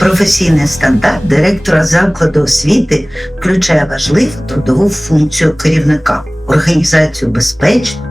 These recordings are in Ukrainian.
Професійний стандарт директора закладу освіти включає важливу трудову функцію керівника, організацію безпечного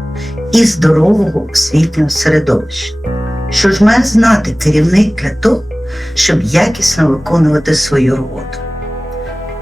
і здорового освітнього середовища. Що ж має знати керівник для того, щоб якісно виконувати свою роботу?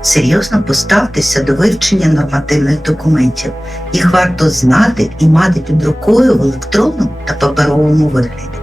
Серйозно поставтеся до вивчення нормативних документів. Їх варто знати і мати під рукою в електронному та паперовому вигляді.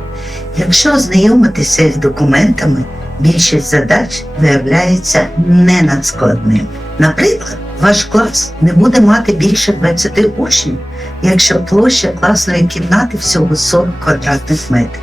Якщо ознайомитися з документами, більшість задач виявляється не надскладним. Наприклад, ваш клас не буде мати більше 20 учнів, якщо площа класної кімнати всього 40 квадратних метрів.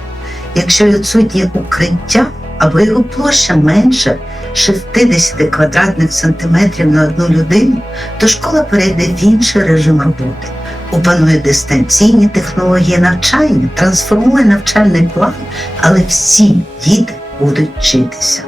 Якщо відсутнє укриття або його площа менше 60 квадратних сантиметрів на одну людину, то школа перейде в інший режим роботи, опанує дистанційні технології навчання, трансформує навчальний план, але всі діти будуть вчитися.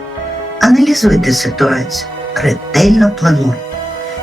Аналізуйте ситуацію, ретельно плануйте.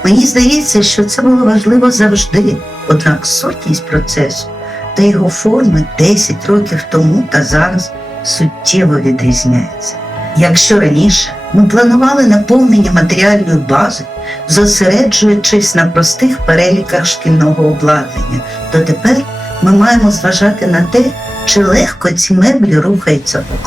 Мені здається, що це було важливо завжди, однак сутність процесу та його форми 10 років тому та зараз суттєво відрізняється. Якщо раніше ми планували наповнення матеріальної бази, зосереджуючись на простих переліках шкільного обладнання, то тепер ми маємо зважати на те, чи легко ці меблі рухаються по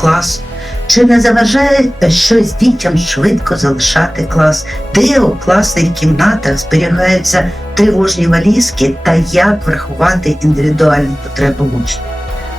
класу, чи не заважає щось дітям швидко залишати клас, де у класних кімнатах зберігаються тривожні валізки та як врахувати індивідуальні потреби учнів.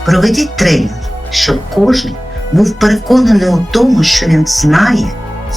Проведіть тренінг, щоб кожен був переконаний у тому, що він знає,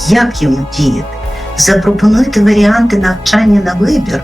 як йому діяти. Запропонуйте варіанти навчання на вибір.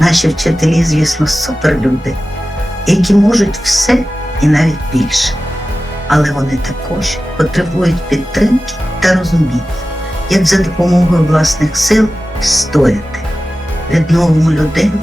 Наші вчителі, звісно, суперлюди, які можуть все і навіть більше. Але вони також потребують підтримки та розуміння, як за допомогою власних сил стояти. Відновимо людину,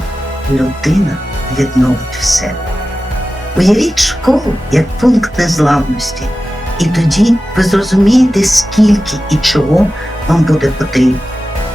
людина відновить все. Уявіть школу як пункт незламності, і тоді ви зрозумієте, скільки і чого вам буде потрібно.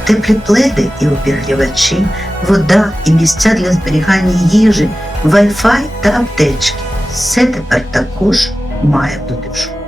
Теплі пледи і обігрівачі, вода і місця для зберігання їжі, Wi-Fi та аптечки. Все тепер також має бути в школі.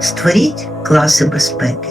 Створіть класи безпеки,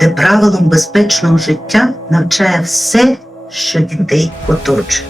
де правилам безпечного життя навчає все, що дітей оточує.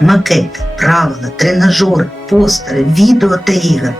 Макети, правила, тренажери, постери, відео та ігри,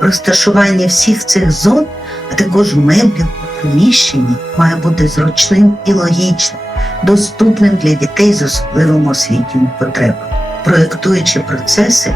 розташування всіх цих зон, а також меблів у приміщенні має бути зручним і логічним, доступним для дітей з особливими освітніми потребами. Проєктуючи процеси,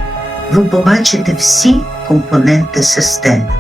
ви побачите всі компоненти системи.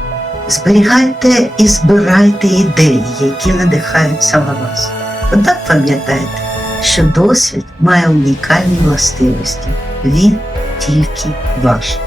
Зберігайте і збирайте ідеї, які надихають саме вас. Однак пам'ятайте, що досвід має унікальні властивості. Він тільки ваш.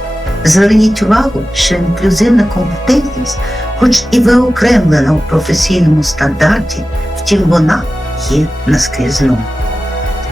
Зверніть увагу, що інклюзивна компетентність, хоч і виокремлена у професійному стандарті, втім вона є наскрізною.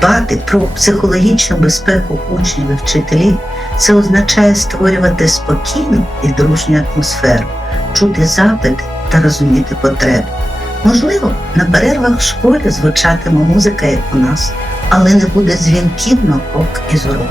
Дбати про психологічну безпеку учнів і вчителів це означає створювати спокійну і дружню атмосферу, чути запити та розуміти потреби. Можливо, на перервах в школі звучатиме музика, як у нас, але не буде дзвінків на урок із уроку.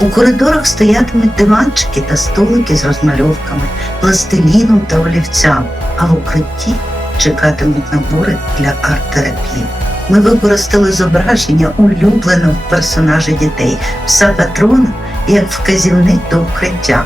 У коридорах стоятимуть диванчики та столики з розмальовками, пластиліном та олівцями, а в укритті чекатимуть набори для арт-терапії. Ми використали зображення улюбленого персонажа дітей, пса патрона як вказівник до укриття.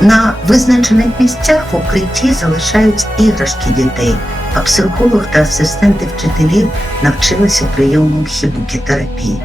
На визначених місцях в укритті залишаються іграшки дітей, а психолог та асистенти вчителів навчилися прийомам хібукітерапії.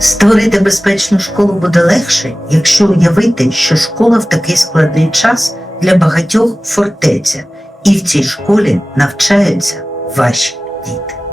Створити безпечну школу буде легше, якщо уявити, що школа в такий складний час для багатьох фортеця, і в цій школі навчаються ваші діти.